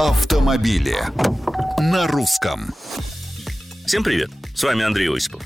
Автомобили на русском. Всем привет! С вами Андрей Осипов.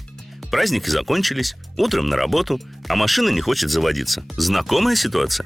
Праздники закончились, утром на работу, а машина не хочет заводиться. Знакомая ситуация?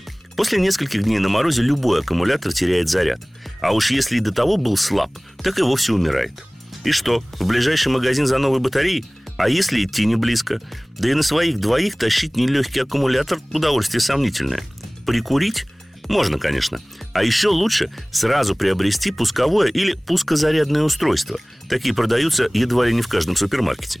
После нескольких дней на морозе любой аккумулятор теряет заряд. А уж если и до того был слаб, так и вовсе умирает. И что, в ближайший магазин за новой батареей? А если идти не близко? Да и на своих двоих тащить нелегкий аккумулятор – удовольствие сомнительное. Прикурить? Можно, конечно. А еще лучше сразу приобрести пусковое или пускозарядное устройство. Такие продаются едва ли не в каждом супермаркете.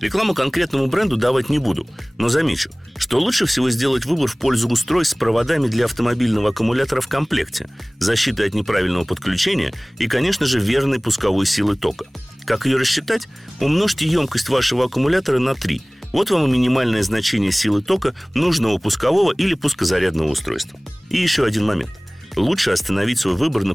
Рекламу конкретному бренду давать не буду, но замечу, что лучше всего сделать выбор в пользу устройств с проводами для автомобильного аккумулятора в комплекте, защитой от неправильного подключения и, конечно же, верной пусковой силы тока. Как ее рассчитать? Умножьте емкость вашего аккумулятора на 3. Вот вам и минимальное значение силы тока нужного пускового или пускозарядного устройства. И еще один момент. Лучше остановить свой выбор на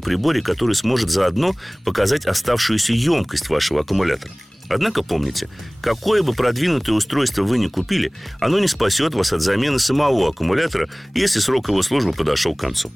приборе, который сможет заодно показать оставшуюся емкость вашего аккумулятора. Однако помните, какое бы продвинутое устройство вы не купили, оно не спасет вас от замены самого аккумулятора, если срок его службы подошел к концу.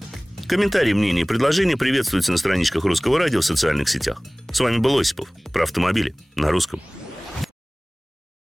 Комментарии, мнения и предложения приветствуются на страничках Русского радио в социальных сетях. С вами был Осипов. Про автомобили на русском.